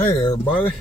Hey everybody.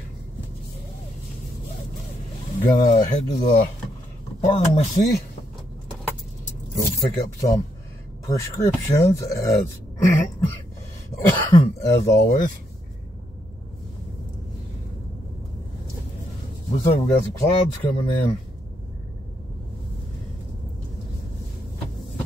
Gonna head to the pharmacy. Go pick up some prescriptions as as always. Looks like we got some clouds coming in.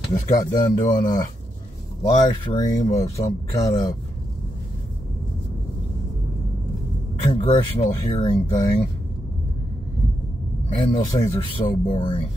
Just got done doing a live stream of some kind of congressional hearing thing. Man, those things are so boring.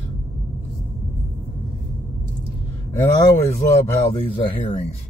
And I always love how these uh, hearings,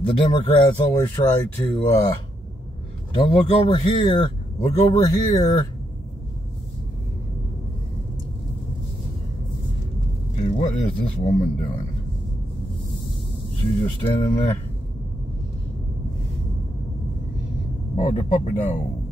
the Democrats always try to, uh, don't look over here, look over here. Okay, what is this woman doing? She's just standing there. Oh, the puppy dog.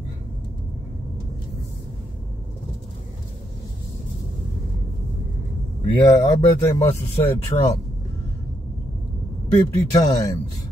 Yeah, I bet they must have said Trump 50 times.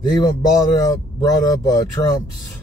They even brought up brought up uh, Trump's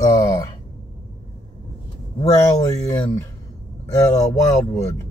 uh, rally in at uh, Wildwood.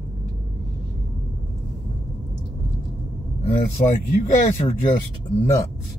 And it's like, you guys are just nuts.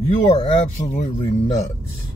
You are absolutely nuts.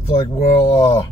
It's like, well, uh,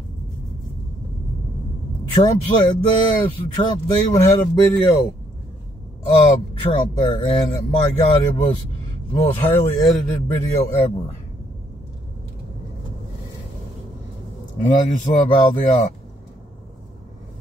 Trump said this. Trump, they even had a video of Trump there. And my God, it was the most highly edited video ever. And I just love how the, uh,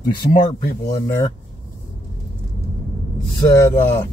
the smart people in there said, uh,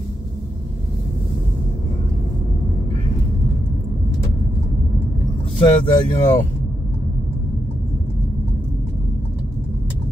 said that, you know,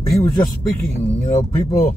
he was just speaking. You know, people,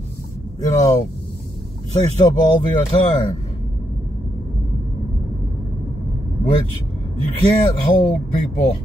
you know, say stuff all the time. Which you can't hold people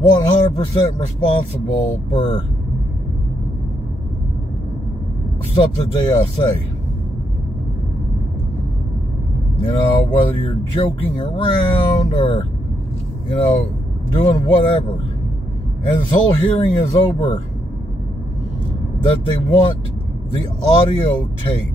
100% responsible for stuff that they uh, say. You know, whether you're joking around or, you know, doing whatever. And this whole hearing is over that they want the audio tape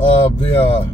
of the uh,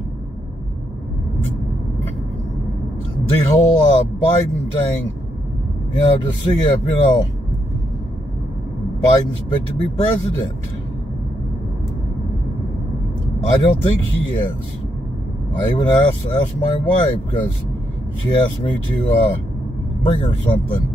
the whole uh, Biden thing, you know, to see if you know Biden's fit to be president. I don't think he is. I even asked asked my wife because she asked me to uh, bring her something.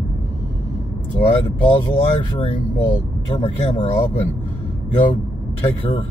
So I had to pause the live stream, well, turn my camera off and go take her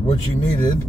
what she needed.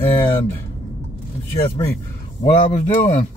And she asked me what I was doing.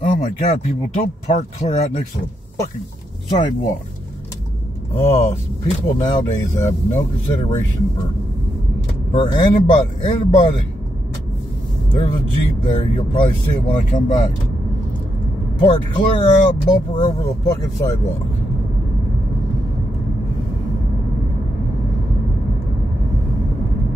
Oh my God, people, don't park clear out next to the fucking sidewalk. Oh, people nowadays have no consideration for for anybody. Anybody. There's a Jeep there. You'll probably see it when I come back. Parked clear out, bumper over the fucking sidewalk.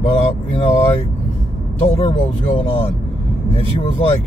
But, I, you know, I told her what was going on. And she was like,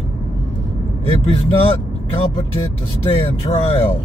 if he's not competent to stand trial,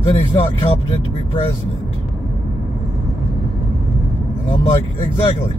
then he's not competent to be president. And I'm like, exactly.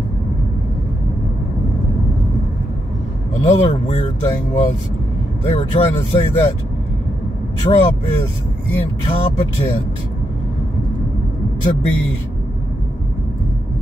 Another weird thing was they were trying to say that Trump is incompetent to be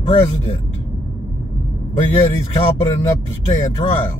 president, but yet he's competent enough to stand trial.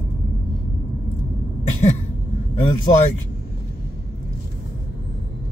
and it's like,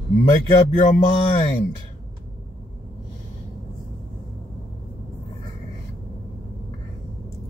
Make up your mind.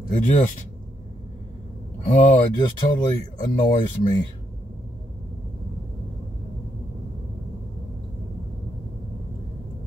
It just, oh, it just totally annoys me.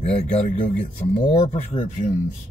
Yeah, got to go get some more prescriptions.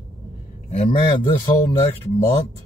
And man, this whole next month,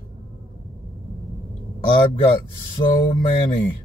I've got so many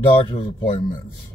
doctor's appointments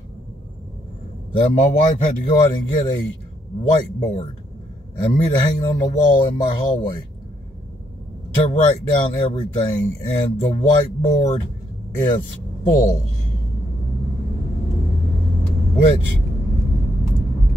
that my wife had to go out and get a whiteboard and me to hang on the wall in my hallway to write down everything, and the whiteboard is full, which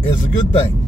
is a good thing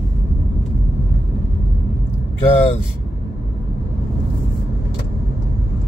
because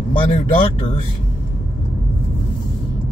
my new doctors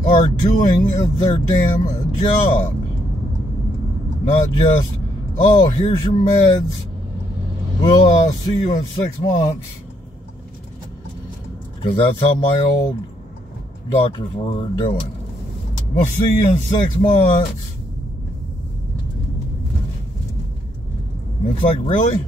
are doing their damn job. Not just, oh, here's your meds. We'll uh, see you in six months. Because that's how my old doctors were doing. We'll see you in six months. And it's like, really?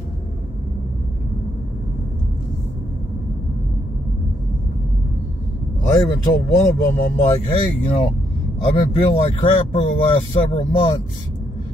I even told one of them, I'm like, hey, you know, I've been feeling like crap for the last several months,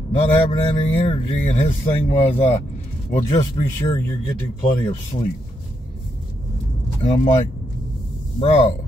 not having any energy. And his thing was, uh, well, just be sure you're getting plenty of sleep. And I'm like, bro,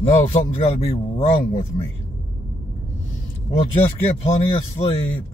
no, something's got to be wrong with me. Well, just get plenty of sleep.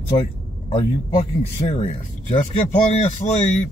It's like, are you fucking serious? Just get plenty of sleep.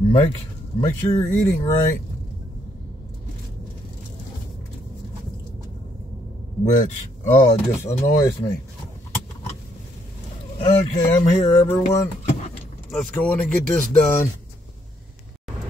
Make make sure you're eating right. Which, oh, it just annoys me. Okay, I'm here, everyone. Let's go in and get this done.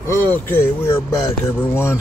Okay, we are back, everyone.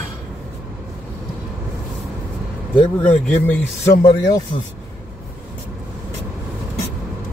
They were going to give me somebody else's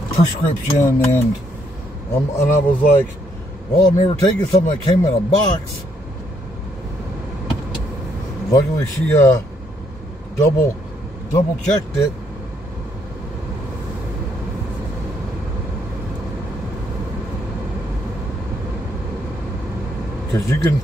prescription and um, and I was like, well, I've never taken something that came in a box. Luckily, she uh, double double checked it. Because you can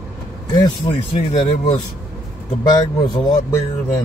instantly see that it was, the bag was a lot bigger than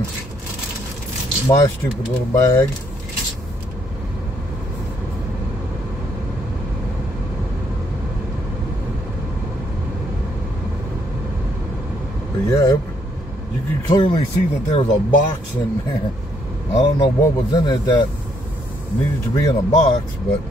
my stupid little bag. But yeah, it, you can clearly see that there was a box in there. I don't know what was in it that needed to be in a box, but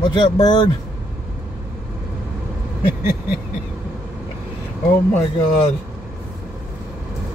What's that bird? oh my god.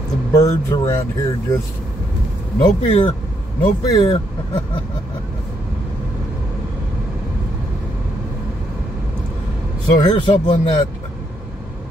The birds around here just no fear. No fear. So here's something that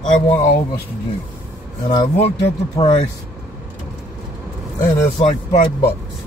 I want all of us to do. And I looked up the price and it's like five bucks.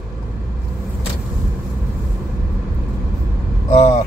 Uh,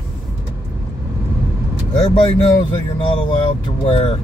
everybody knows that you're not allowed to wear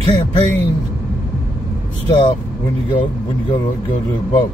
campaign stuff when you go when you go to go to a boat.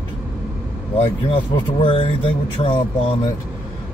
Like you're not supposed to wear anything with Trump on it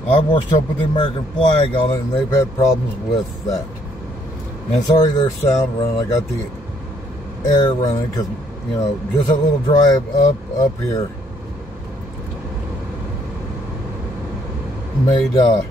I've worked up with the American flag on it, and they've had problems with that. And sorry, there's sound running. I got the air running because you know just a little drive up up here made uh,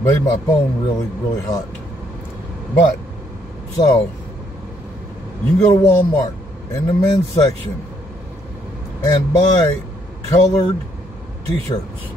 made my phone really really hot. But so you can go to Walmart in the men's section and buy colored t-shirts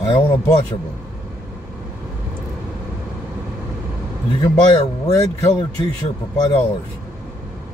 I own a bunch of them. You can buy a red colored t-shirt for $5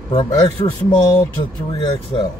from extra small to 3XL.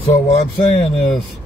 So what I'm saying is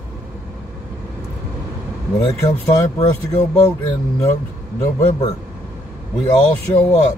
when it comes time for us to go boat in no November, we all show up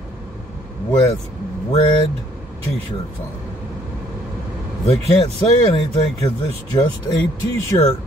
with red t-shirts on. They can't say anything because it's just a t-shirt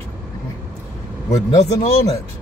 with nothing on it.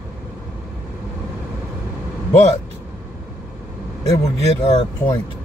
But it will get our point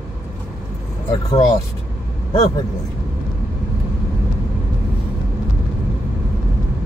across perfectly.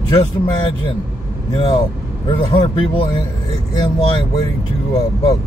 Just imagine, you know, there's a hundred people in, in, line waiting to uh, vote.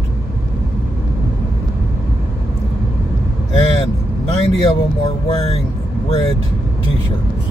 And 90 of them are wearing red t-shirts.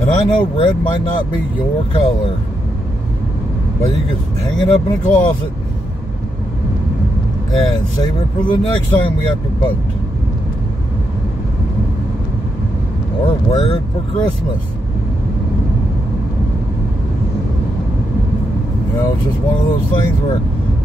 And I know red might not be your color, but you could hang it up in a closet. and save it for the next time we have to vote. Or wear it for Christmas. You know, it's just one of those things where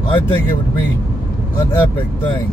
I think it would be an epic thing.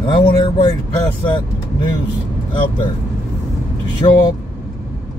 And I want everybody to pass that news out there to show up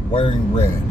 wearing red.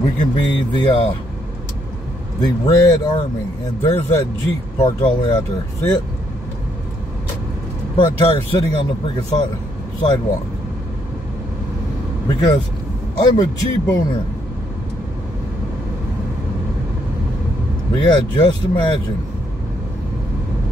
We can be the uh, the Red Army, and there's that Jeep parked all the way out there. See it? Front tire sitting on the freaking side, sidewalk. Because I'm a Jeep owner. But yeah, just imagine,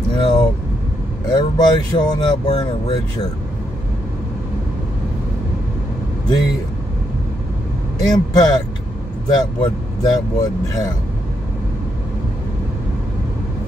you know, everybody showing up wearing a red shirt. The impact that would that would have.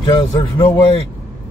Because there's no way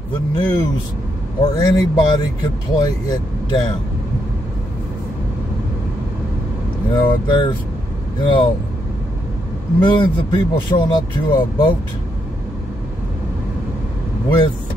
the news or anybody could play it down. You know, if there's, you know, millions of people showing up to a boat with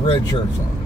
red shirts on.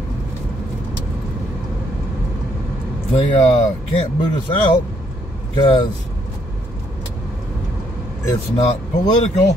They uh, can't boot us out because it's not political.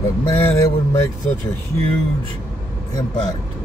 But man, it would make such a huge impact.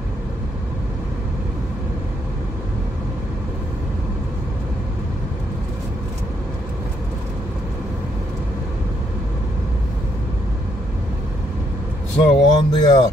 So on the uh,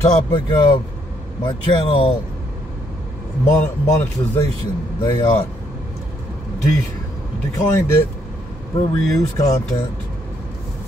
topic of my channel mon monetization, they uh, de declined it for reuse content.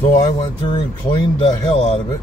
So I went through and cleaned the hell out of it.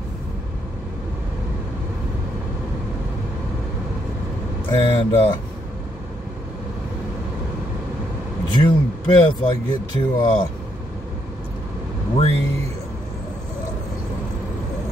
And uh, June 5th, I get to uh, re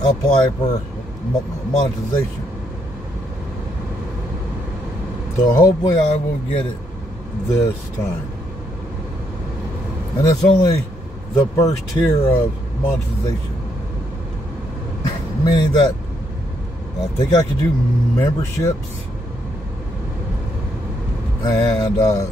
apply for monetization. So hopefully I will get it this time. And it's only the first tier of monetization. Meaning that I think I could do memberships and uh,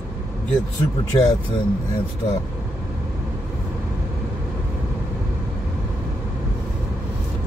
get super chats and, and stuff.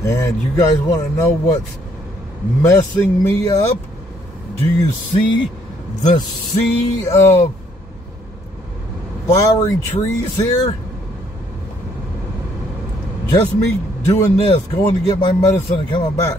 And you guys want to know what's messing me up? Do you see the sea of flowering trees here? Just me doing this, going to get my medicine and coming back.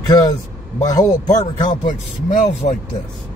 Because my whole apartment complex smells like this.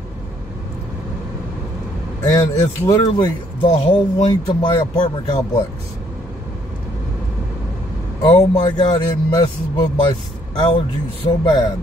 And it's literally the whole length of my apartment complex. Oh my God, it messes with my allergies so bad.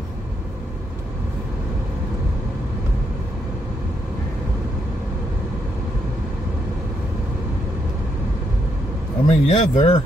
I mean, yeah, they're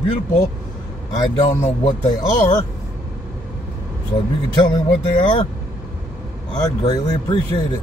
beautiful. I don't know what they are. So if you can tell me what they are, I'd greatly appreciate it.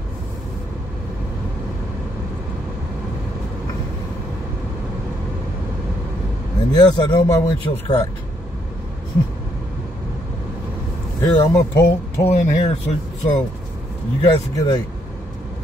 And yes, I know my windshield's cracked. here, I'm gonna pull pull in here so so you guys can get a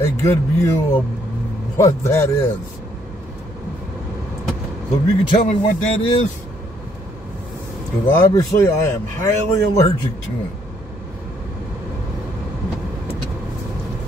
a good view of what that is. So if you can tell me what that is, because obviously I am highly allergic to it.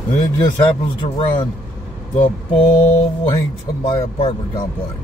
And it just happens to run the full length of my apartment complex.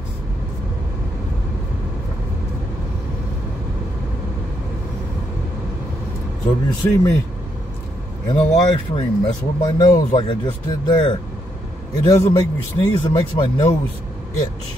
So if you see me in a live stream messing with my nose like I just did there, it doesn't make me sneeze, it makes my nose itch.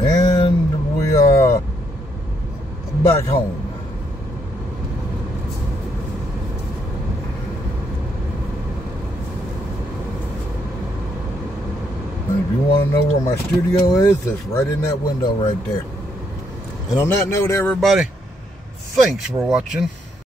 And we are back home. And if you want to know where my studio is, it's right in that window right there. And on that note, everybody, thanks for watching.